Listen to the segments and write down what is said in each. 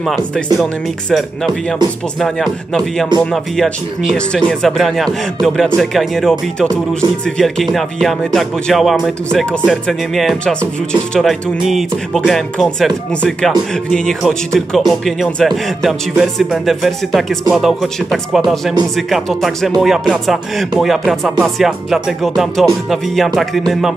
Ma z tej strony mikser, nawijam tu z Poznania Nawijam, bo nawijać nikt mi jeszcze nie zabrania. Dobra, czekaj, nie robi to tu różnicy wielkiej. Nawijamy tak, bo działamy tu z eko. Serce Nie miałem czasu wrzucić wczoraj tu nic Bo grałem koncert, muzyka W niej nie chodzi tylko o pieniądze. Dam ci wersy, będę wersy takie składał Choć się tak składa, że muzyka to także moja praca. Moja praca, pasja, dlatego dam to. Nawijam tak, rymy mam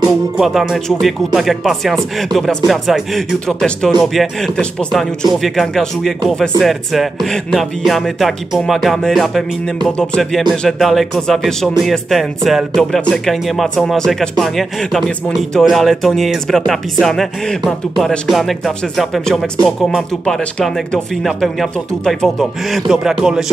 poukładane Człowieku tak jak pasjans. Dobra, sprawdzaj, jutro też to robię. Też w Poznaniu człowiek angażuje angażuje głowę, serce. Nawijamy tak i pomagamy rapem innym Bo dobrze wiemy, że daleko zawieszony jest ten cel. Dobra, czekaj, nie ma co narzekać, panie. Tam jest monitor, ale to nie jest brat napisane. Mam tu parę szklanek, zawsze z rapem ziomek spoko. Mam tu parę szklanek, do free napełniam to tutaj wodą. Dobra, koleś,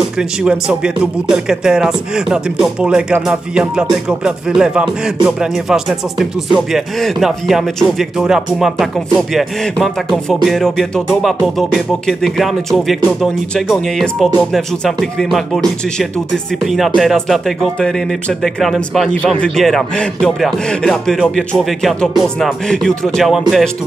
odkręciłem sobie tu butelkę teraz. Na tym to polega, nawijam, dlatego brat wylewam. Dobra, nieważne co z tym tu zrobię. Nawijamy człowiek do rapu, mam taką fobię. Mam taką fobię, robię to doba podobie Bo kiedy gramy człowiek to do niczego nie jest podobne. Wrzucam w tych rymach, bo liczy się tu dyscyplina. Teraz Dlatego te rymy przed ekranem z bani wam wybieram. Dobra, rapy robię człowiek, ja to poznam. Jutro działam też tu,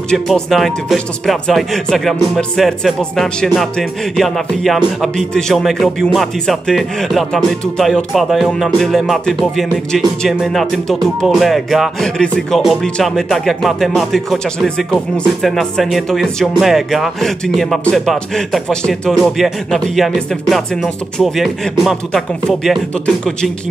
gdzie Poznań. Ty weź to sprawdzaj, zagram numer serce Bo znam się na tym, ja nawijam A bity ziomek robił Matis, a ty? Latamy tutaj, odpadają nam dylematy Bo wiemy gdzie idziemy, na tym to tu polega. Ryzyko obliczamy tak jak matematyk Chociaż ryzyko w muzyce na scenie to jest ziom mega. Ty nie ma przebacz, tak właśnie to robię Nawijam, jestem w pracy, non stop człowiek. Mam tu taką fobię, to tylko dzięki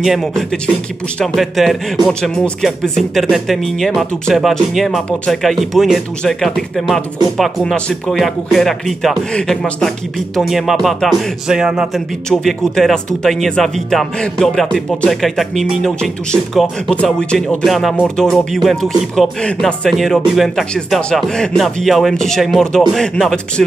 niemu. Te dźwięki puszczam weter Łączę mózg jakby z internetem I nie ma tu przebacz i nie ma poczekaj I płynie tu rzeka tych tematów. Chłopaku na szybko jak u Heraklita. Jak masz taki bit to nie ma bata Że ja na ten bit człowieku teraz tutaj nie zawitam. Dobra ty poczekaj, tak mi minął dzień tu szybko Bo cały dzień od rana mordo robiłem tu hip-hop. Na scenie robiłem, tak się zdarza. Nawijałem dzisiaj mordo, nawet przy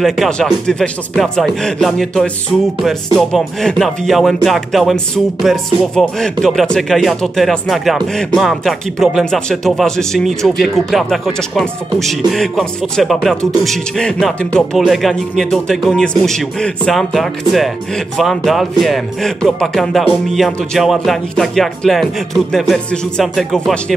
lekarzach. Ty weź to sprawdzaj. Dla mnie to jest super z tobą. Nawijałem tak, dałem super słowo. Dobra, czekaj, ja to teraz nagram. Mam taki problem, zawsze towarzyszy mi człowieku Prawda, chociaż kłamstwo kusi. Kłamstwo trzeba bratu dusić. Na tym to polega, nikt mnie do tego nie zmusił. Sam tak chcę, wandal wiem. Propaganda omijam, to działa dla nich tak jak tlen. Trudne wersy rzucam, tego właśnie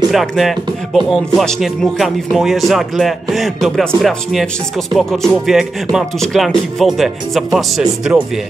pragnę Bo on właśnie dmucha mi w moje żagle. Dobra, sprawdź mnie, wszystko spoko człowiek. Mam tu szklanki, wodę za wasze zdrowie.